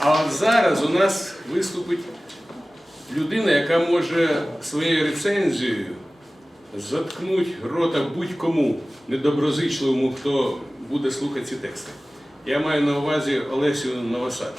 А зараз у нас виступить людина, яка може своєю рецензією заткнути рота будь-кому недоброзичливому, хто буде слухати ці тексти. Я маю на увазі Олесю Новосад.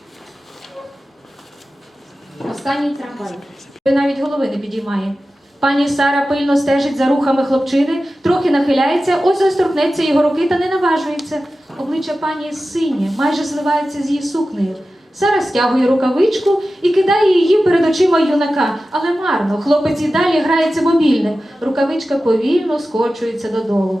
Останній трамвай. Навіть голови не підіймає. Пані Сара пильно стежить за рухами хлопчини, трохи нахиляється, ось ось його руки та не наважується. Обличчя пані синє, майже зливається з її сукнею. Сара стягує рукавичку і кидає її перед очима юнака, але марно, хлопець і далі грається мобільним. Рукавичка повільно скочується додолу.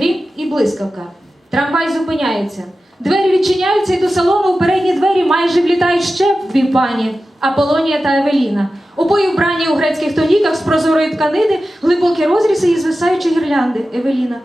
Грім і блискавка. Трамвай зупиняється. Двері відчиняються, і до салону у двері майже влітають ще дві пані Аполонія та Евеліна. Обоє вбрані у грецьких тоніках з прозорої тканини, глибокі розрізи і звисаючі гірлянди. Евеліна.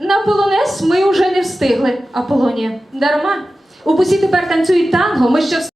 На полонез ми вже не встигли. Аполонія. Дарма. У пусі тепер танцюють танго, ми ще встигли.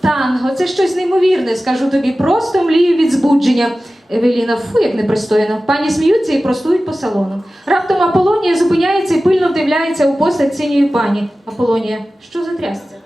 Танго, це щось неймовірне, скажу тобі, просто млію від збудження. Евеліна, фу, як непристойно. Пані сміються і простують по салону. Раптом Аполонія зупиняється і пильно вдивляється у постать синьої пані. Аполонія, що за трясця?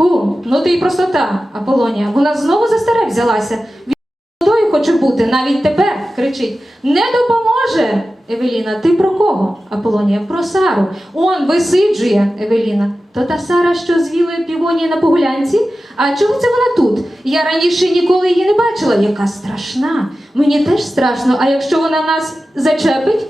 Фу, ну ти й простота, Аполонія. Вона знову за старе взялася. Від молодою хоче бути, навіть тепер кричить: Не допоможе! Евеліна, ти про кого? Аполонія, про Сару. Он висиджує, Евеліна. То та Сара, що з вілою півонії на погулянці? А чого це вона тут? Я раніше ніколи її не бачила. Яка страшна. Мені теж страшно. А якщо вона нас зачепить?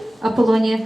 Аполонія.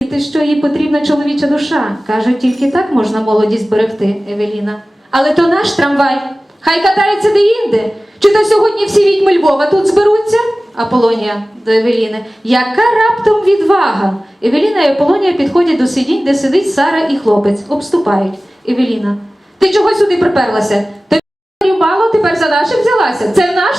Ти що їй потрібна чоловіча душа? Кажуть, тільки так можна молодість берегти, Евеліна. Але то наш трамвай. Хай катається де-інде. Чи то сьогодні всі відьми Львова тут зберуться? Аполонія до Евеліни. Яка раптом відвага? Евеліна і Аполонія підходять до сидінь, де сидить Сара і хлопець. Обступають. Евеліна. Ти чого сюди приперлася? Тобі мало тепер за нашим взялася? Це наш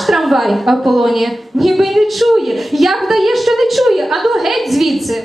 трамвай, Аполонія. Ніби не чує. Як вдає, що не чує? Ану геть звідси.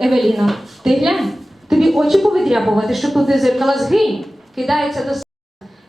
Евеліно, ти глянь, тобі очі повидряпувати, щоб туди зеркала згинь. Кидається до.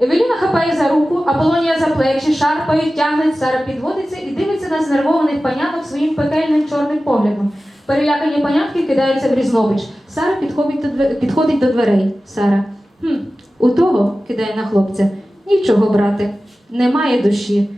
Евеліна хапає за руку, Аполонія за плечі, шарпають, тягнуть, Сара підводиться і дивиться на знервованих панянок своїм пекельним чорним поглядом. Перелякані панянки кидаються в різнобич. Сара підходить до, две- підходить до дверей. Сара. Хм, у того, кидає на хлопця, нічого брати, немає душі.